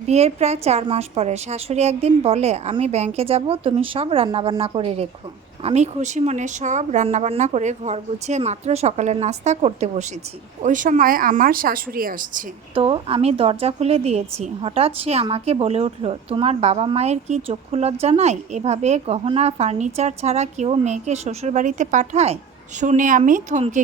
বিয়ের প্রায় চার মাস পরে। শাশুড়ি একদিন বলে, আমি ব্যাংকে যাব, তুমি সব রান্নাবান্না করে রেখো। আমি খুশি মনে সব রান্নাবান্না করে ঘর গুছিয়ে মাত্র সকালের নাস্তা করতে বসেছি। ওই সময় আমার শাশুড়ি আসছে। তো আমি দরজা খুলে দিয়েছি। হঠাৎ সে আমাকে বলে উঠল, তোমার বাবা মায়ের কি চক্ষু লজ্জা নাই? এভাবে গহনা, ফার্নিচার ছাড়া কেউ মেয়েকে শ্বশুরবাড়িতে পাঠায়? শুনে আমি থমকে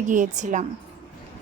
গিয়েছিলাম।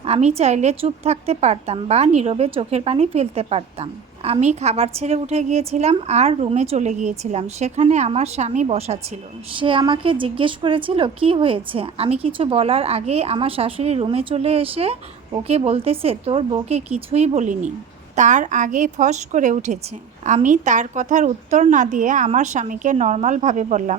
আমি চাইলে চুপ থাকতে পারতাম বা নীরবে চোখের পানি ফেলতে পারতাম। আমি খাবার ছেড়ে উঠে গিয়েছিলাম আর রুমে চলে গিয়েছিলাম। সেখানে আমার স্বামী বসা ছিল। সে আমাকে জিজ্ঞেস করেছিল, কি হয়েছে? আমি কিছু বলার আগে আমার শাশুড়ি রুমে চলে এসে ওকে বলতেছে, তোর বউকে কিছুই বলিনি। তার আগেই ফস করে উঠেছে। আমি তার কথার উত্তর না দিয়ে আমার স্বামীকে নর্মালভাবে বললাম,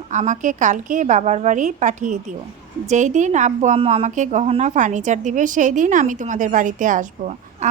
আমাকে কালকে বাবার বাড়ি পাঠিয়ে দিও। যেই দিন আব্বু আম্মু আমাকে গহনা, ফার্নিচার দিবে, সেই দিন আমি তোমাদের বাড়িতে আসব।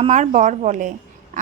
আমার বর বলে,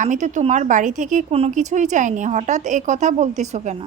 আমি তো তোমার বাড়ি থেকে কোনো কিছুই চাইনি, হঠাৎ এ কথা বলতেছো কেন?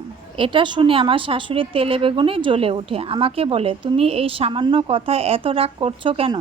এটা শুনে আমার শাশুড়ির তেলে বেগুনে জ্বলে ওঠে। আমাকে বলে, তুমি এই সামান্য কথায় এত রাগ করছ কেন?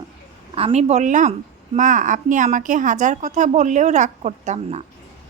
আমি বললাম মা, আপনি আমাকে হাজার কথা বললেও রাগ করতাম না।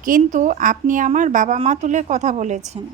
কিন্তু আপনি আমার বাবা মা তুলে কথা বলেছেন।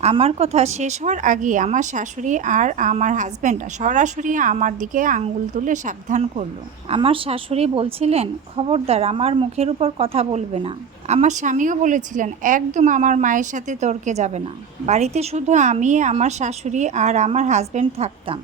আমার কথা শেষ হওয়ার আগে আমার শাশুড়ি আর আমার হাজব্যান্ড সরাসরি আমার দিকে আঙ্গুল তুলে সাবধান করল। আমার শাশুড়ি বলছিলেন, খবরদার, আমার মুখের উপর কথা বলবে না। আমার স্বামীও বলেছিলেন, একদম আমার মায়ের সাথে তর্কে যাবে না। বাড়িতে শুধু আমি, আমার শাশুড়ি আর আমার হাজব্যান্ড থাকতাম।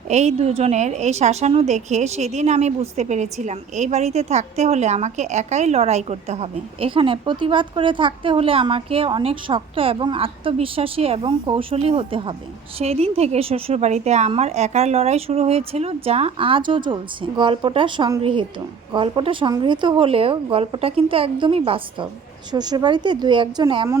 এই দুজনের এই শাসানো দেখে সেদিন আমি বুঝতে পেরেছিলাম, এই বাড়িতে থাকতে হলে আমাকে একাই লড়াই করতে হবে। এখানে প্রতিবাদ করে থাকতে হলে আমাকে অনেক শক্ত এবং আত্মবিশ্বাসী এবং কৌশলী হতে হবে। সেই দিন থেকে শ্বশুরবাড়িতে আমার একার লড়াই শুরু হয়েছিল, যা আজও চলছে। গল্পটা সংগৃহীত। গল্পটা সংগৃহীত হলেও গল্পটা কিন্তু একদমই বাস্তব। শ্বশুরবাড়িতে দুই একজন এমন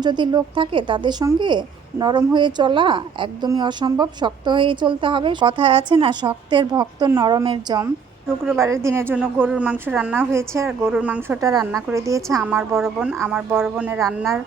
যদি লোক থাকে তাদের সঙ্গে নরম হয়ে চলা, একদমই অসম্ভব, শক্ত হয়ে চলতে হবে। কথায় আছে না, শক্তের ভক্ত নরমের জম। শুক্রবারের দিনের জন্য গরুর মাংস রান্না হয়েছে, আর গরুর মাংসটা রান্না করে দিয়েছে আমার বড় বোন। আমার বড় বোনের রান্নার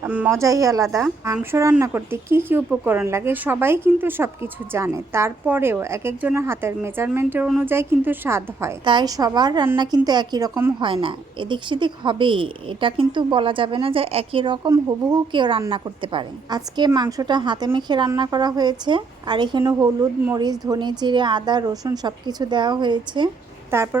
মজাই আলাদা। মাংস রান্না করতে কি কি উপকরণ লাগে সবাই কিন্তু সব কিছু জানে। তারপরেও এক একজনের হাতের মেজারমেন্টের অনুযায়ী কিন্তু স্বাদ হয়। তাই সবার রান্না কিন্তু একই রকম হয় না। এদিক সেদিক হবেই। এটা কিন্তু বলা যাবে না যে একই রকম হুবহু কেউ রান্না করতে পারে। আজকে মাংসটা হাতে মেখে রান্না করা হয়েছে। আর এখানে হলুদ, মরিচ, ধনে জিরে, আদা, রসুন সব কিছু দেওয়া হয়েছে। তারপর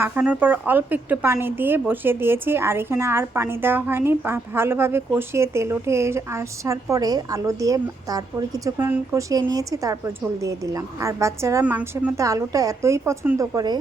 মাখানোর পর অল্প একটু পানি দিয়ে বসিয়ে দিয়েছি, আর এখানে আর পানি দেওয়া হয়নি। ভালোভাবে কষিয়ে তেল উঠে আসার পরে আলু দিয়ে তারপরে কিছুক্ষণ কষিয়ে নিয়েছি, তারপর ঝোল দিয়ে দিলাম। আর বাচ্চারা মাংসের মধ্যে আলুটা এতই পছন্দ করে,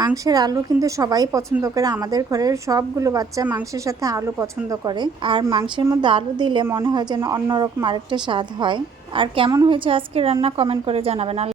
মাংসের আলু কিন্তু সবাই পছন্দ করে, আমাদের ঘরের সবগুলো বাচ্চা মাংসের সাথে আলু পছন্দ করে। আর মাংসের মধ্যে আলু দিলে মনে হয় যেন অন্যরকম আরেকটা স্বাদ হয়। আর কেমন হয়েছে আজকে রান্না, কমেন্ট করে জানাবেন।